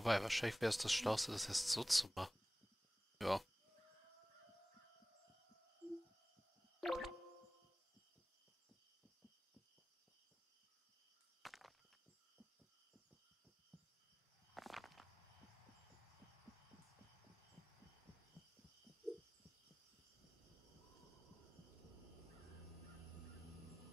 Wobei, wahrscheinlich wäre es das Schlauste, das jetzt so zu machen.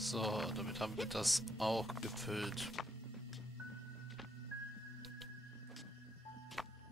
So, damit haben wir das auch gefüllt.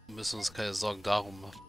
Wir müssen uns keine Sorgen darum machen.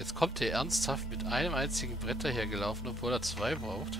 Jetzt kommt der ernsthaft mit einem einzigen Brett dahergelaufen, obwohl er zwei braucht.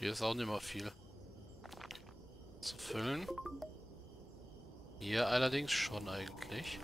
Hier ist auch nicht mehr viel zu füllen. Hier allerdings schon eigentlich.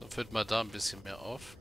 Dann füllt mal da ein bisschen mehr auf.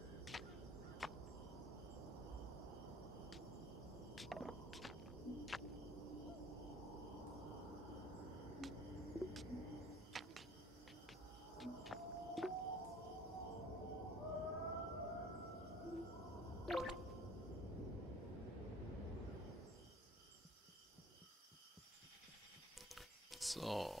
So.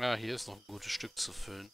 Ja, hier ist noch ein gutes Stück zu füllen.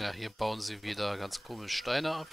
Ja, hier bauen sie wieder ganz komisch Steine ab.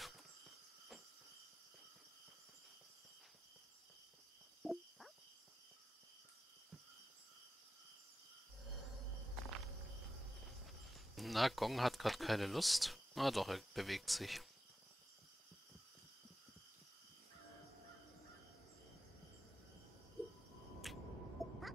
Na, Gong hat gerade keine Lust. Ah doch, er bewegt sich.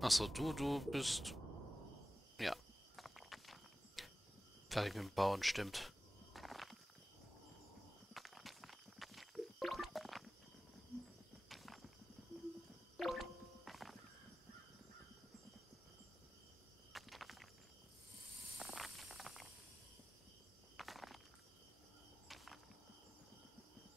Achso, du, du bist... Ja. Fertig mit dem Bauen, stimmt.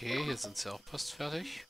Okay, hier sind sie auch fast fertig.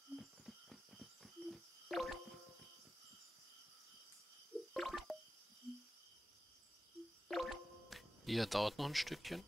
Hier dauert noch ein Stückchen.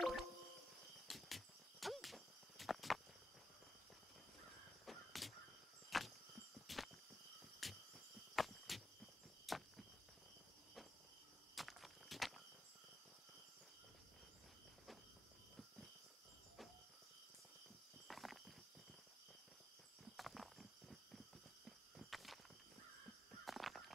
So,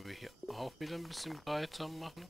Können wir hier auch wieder ein bisschen breiter machen.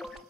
you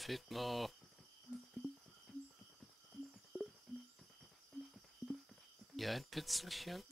fehlt noch... Hier ein Pitzelchen.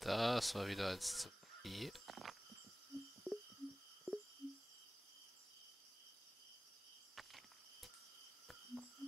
Das war wieder als zu viel.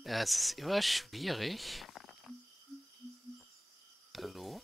Ja, es ist immer schwierig. Hallo?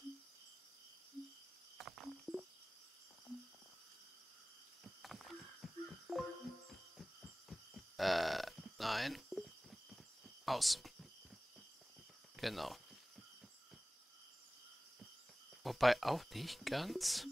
Aus. Genau. Wobei auch nicht ganz.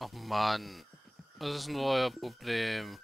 Ach Mann. Was ist nur euer Problem?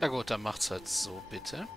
Na gut, dann macht's halt so, bitte.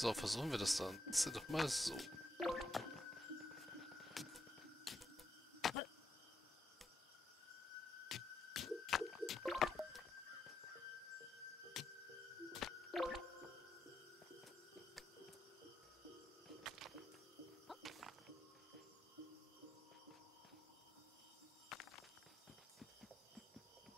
So, versuchen wir das dann. Das ist doch mal so.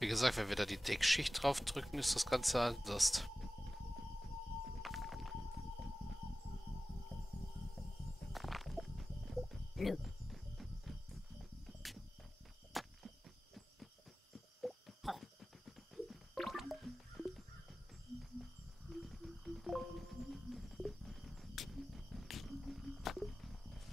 Wie gesagt, wenn wir da die Deckschicht drauf drücken, ist das Ganze anders.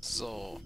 So.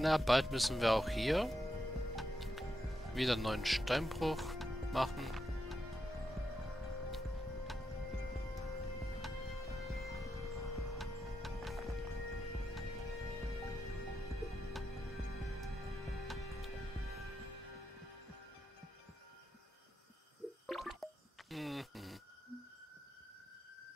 Na, bald müssen wir auch hier wieder einen neuen Steinbruch machen.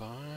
Wobei...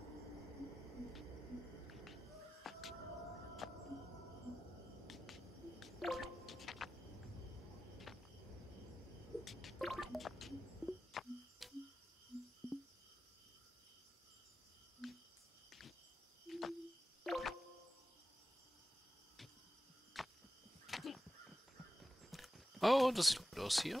Oh, das sieht gut aus hier.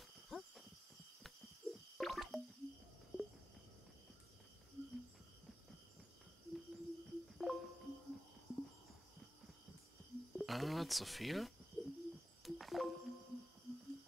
Ah, zu viel.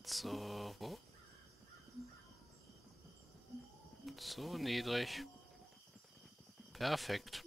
So hoch. So niedrig. Perfekt.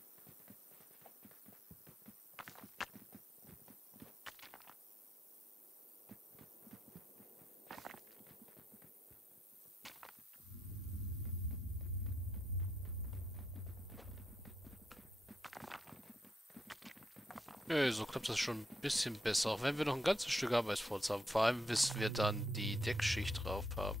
Nö, so klappt das schon ein bisschen besser. Auch wenn wir noch ein ganzes Stück Arbeit vor uns haben. Vor allem, bis wir dann die Deckschicht drauf haben.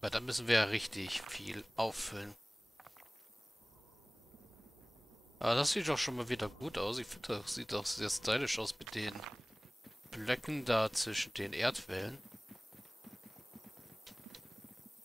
Weil dann müssen wir ja richtig viel auffüllen. Aber das sieht doch schon mal wieder gut aus. Ich finde, das sieht auch sehr stylisch aus mit den Blöcken da zwischen den Erdwellen.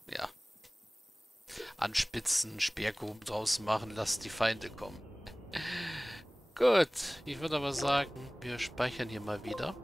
Ja. Anspitzen, Speergruben draus machen, lass die Feinde kommen. Gut, ich würde aber sagen, wir speichern hier mal wieder.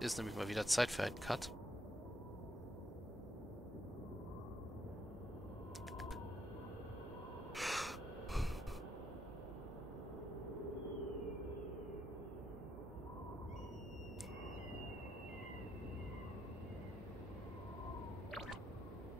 Ist nämlich mal wieder Zeit für einen Cut.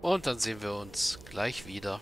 Und dann sehen wir uns gleich wieder.